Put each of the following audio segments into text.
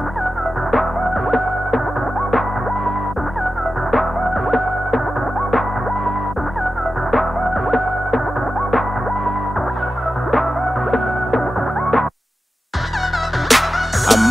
I'm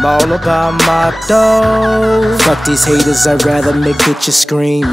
all about my dough. Fuck these haters, I'd rather make bitches scream.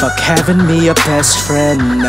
Fuck having me a best friend.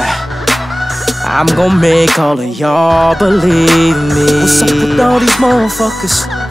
I'm gonna make all of y'all believe me. What's up with all these motherfuckers?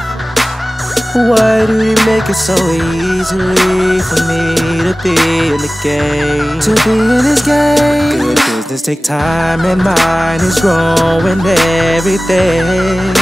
Why do you make it so easily for me to be in the game? To be in this game. Good business take time and mine is growing everything.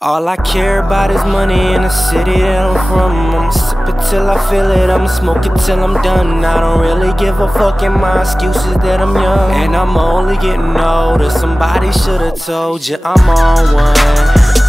All I care about is money in the city that I'm from. I'ma sip it till I feel it, I'ma smoke it till I'm done. I don't really give a fuck, and my excuse is that I'm young. And I'm only getting older. Somebody should've told you I'm on one.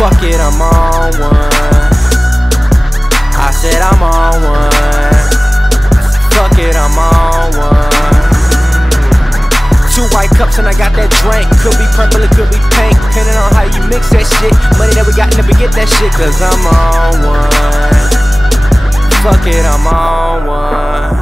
Fuck it, I'm on one. I said I'm on one. Fuck it, I'm on one. Two white cups and I got that drink. Could be purple, it could be pink. Depending on how you mix that shit. Money that we got, never get that shit. Cause I'm on one. Fuck it, I'm on one.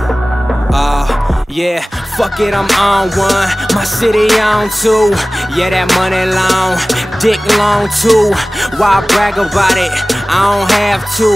Uh, yeah, fuck it, I'm on one. My city on two. Yeah, that money long. Dick long too. Why brag about it? I don't have to.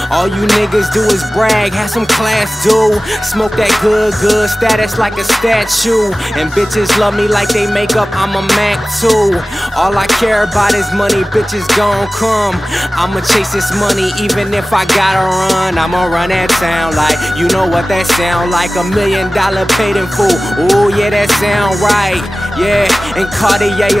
All you niggas do is brag, have some class, dude. Smoke that good, good status like a statue. And bitches love me like they make up, I'm a Mac too. All I care about is money, bitches gon' come. I'ma chase this money even if I gotta run. I'ma run that sound like, you know what that sound like. A million dollar paid in full. Ooh, yeah, that sound right. Yeah, and Cartier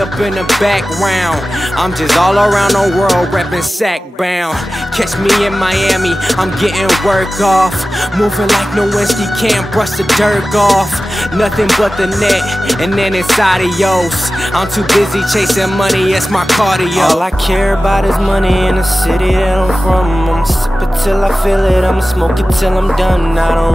up in the background. I'm just all around the world reppin' sack bound. Catch me in Miami, I'm getting work off. Moving like Nowitzki, can't brush the dirt off. Nothing but the net, and then it's adios. I'm too busy chasing money, it's my cardio. All I care about is money in the city that I'm from. I'ma sip it till I feel it, I'ma smoke it till I'm done. I don't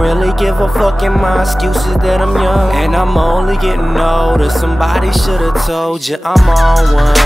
really give a fuck, and my excuse is that I'm young. And I'm only getting older. Somebody should've told you I'm on one.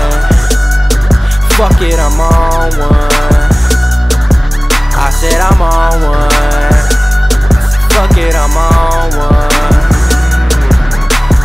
Fuck it, I'm on one. I said I'm on one. Fuck it, I'm on one.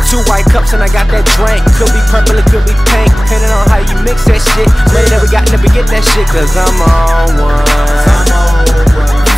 Two white cups and I got that drink. Could be purple, it could be pink. Depending on how you mix that shit. That we got, never get that shit. Cause I'm on one.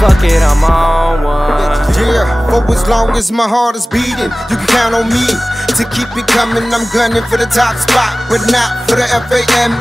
Fuck it, I'm on one. Yeah, for as long as my heart is beating, you can count on me to keep it coming. I'm gunning for the top spot, but not for the FAME.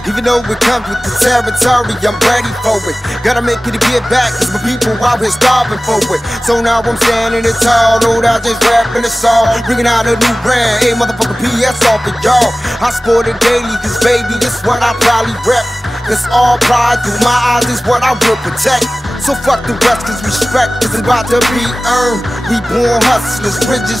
Even though it comes with the territory, I'm ready for it. Gotta make it to get back, cause my people out here starving for it. So now I'm standing it tall, no doubt just rapping a song. Bringing out a new brand, hey motherfucker PS off it, y'all. I sport it daily, cause baby, this what I probably rep. Cause all pride through my eyes is what I will protect. So fuck the rest, cause respect isn't about to be earned. We born hustlers, bridges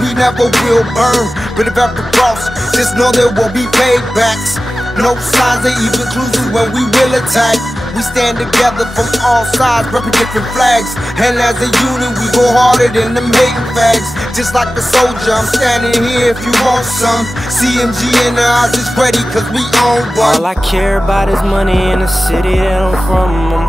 we never will burn. But if ever cross, just know there will be paybacks. No signs or even clues of when we will attack. We stand together from all sides, repping different flags. And as a unit, we go harder than them hating fags. Just like the soldier, I'm standing here if you want some. CMG in the eyes is ready, cause we own one. All I care about is money in the city that I'm from. I'ma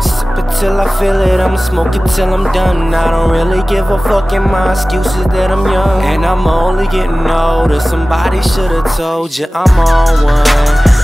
sip it till I feel it, I'ma smoke it till I'm done. I don't really give a fuck, and my excuse is that I'm young. And I'm only getting older. Somebody should've told you I'm on one.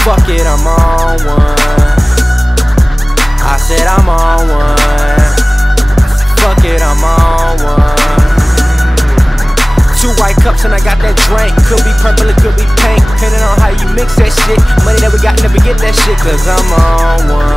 Fuck it, I'm on one. Drink. Could be purple, it could be pink. Depending on how you mix that shit. Money that we got, never get that shit. Cause I'm on one.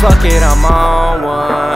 Fuck it, I'm on one.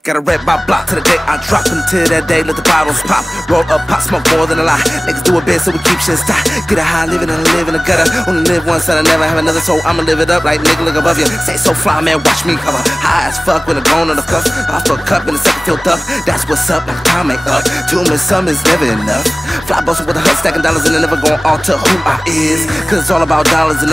Gotta rep my block to the day I drop until that day, let the bottles pop. Roll up, pop, smoke more than a lot. Niggas do a bit, so we keep shit stock. Get a high living and live in the gutter. Only live once and I never have another, so I'ma live it up like nigga look above you. Say so fly, man, watch me cover. High as fuck when I'm on the cuff. Off a cup in the second filled up. That's what's up, like ain't up. Too much, some is never enough. Fly bustin' with a hut, stacking dollars and I never gon' alter who I is. Cause it's all about dollars and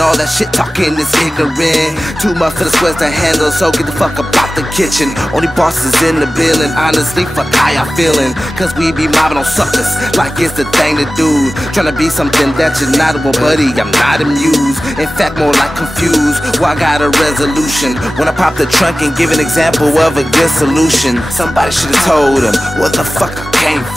all that shit talking is ignorant. Too much for the squares to handle, so get the fuck about the kitchen. Only bosses in the building. Honestly, fuck how y'all feeling. Cause we be mobbing on suckers like it's the thing to do. Tryna be something that you're not, well, buddy, I'm not amused. In fact, more like confused. Well, I got a resolution. When I pop the trunk and give an example of a good solution, somebody should've told him what the fuck came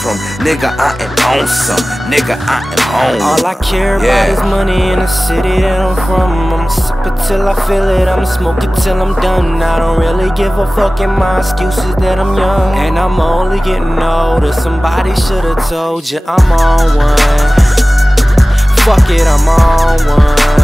from. Nigga, I am on some. Nigga, I am on. All I care about is money in the city that I'm from. I'ma sip it till I feel it, I'ma smoke it till I'm done. I don't really give a fuck, and my excuses that I'm young. And I'm only getting older. Somebody should've told you I'm on one. Fuck it, I'm on one.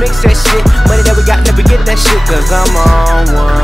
Mix that shit. Money that we got, never get that shit. Cause I'm on one.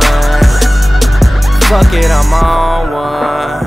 Fuck it, I'm on one.